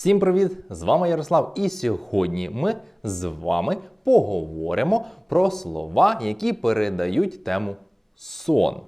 Всім привіт! З вами Ярослав, і сьогодні ми з вами поговоримо про слова, які передають тему сон.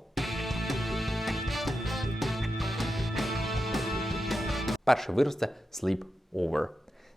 Перший вираз це sleep over.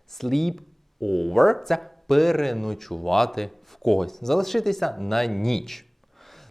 Sleep over – це переночувати в когось, залишитися на ніч.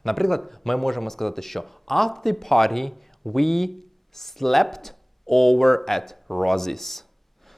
Наприклад, ми можемо сказати, що after the party we slept over at Rosie's.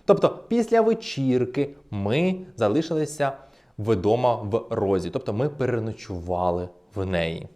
Тобто, після вечірки ми залишилися вдома в розі, тобто ми переночували в неї.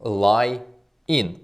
Lie in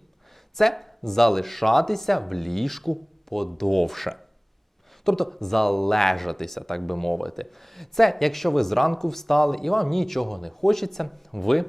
це залишатися в ліжку подовше. Тобто залежатися, так би мовити. Це якщо ви зранку встали і вам нічого не хочеться, ви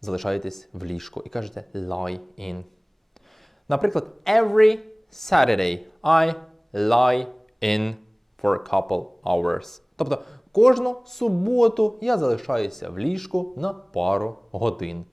залишаєтесь в ліжку і кажете lie in. Наприклад, every Saturday I lie in for a couple hours. Тобто кожну суботу я залишаюся в ліжку на пару годин.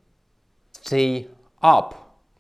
Stay up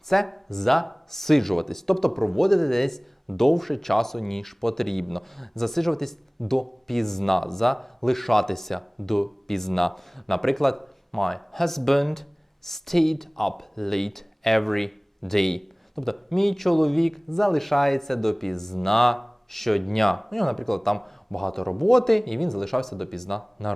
це засиджуватись, тобто проводити десь довше часу, ніж потрібно. Засиджуватись до пізна, залишатися до пізна. Наприклад, my husband stayed up late every day. Тобто, мій чоловік залишається допізна щодня. У нього, наприклад, там багато роботи, і він залишався допізна на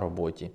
роботі.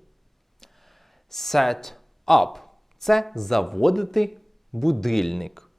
Set up це заводити будильник.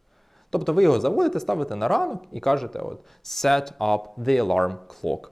Тобто ви його заводите, ставите на ранок і кажете: от, set up the alarm clock.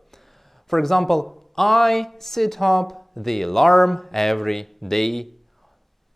For example, I set up the alarm every day.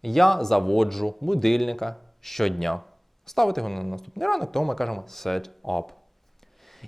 Я заводжу будильника щодня. Ставити його на наступний ранок, тому ми кажемо set up.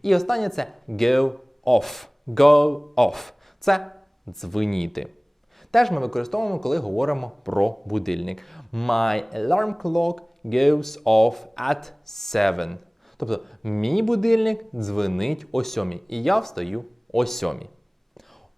І останнє це go off. Go off. Це дзвеніти. Теж ми використовуємо, коли говоримо про будильник. My alarm clock goes off at 7. Тобто, мій будильник дзвенить о 7, і я встаю о 7.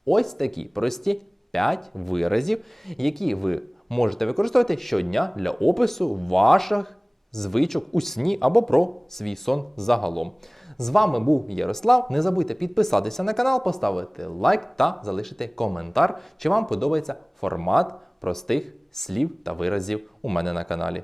Ось такі прості 5 виразів, які ви можете використовувати щодня для опису ваших звичок у сні або про свій сон загалом. З вами був Ярослав. Не забудьте підписатися на канал, поставити лайк та залишити коментар, чи вам подобається формат простих слів та виразів у мене на каналі.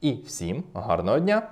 І всім гарного дня!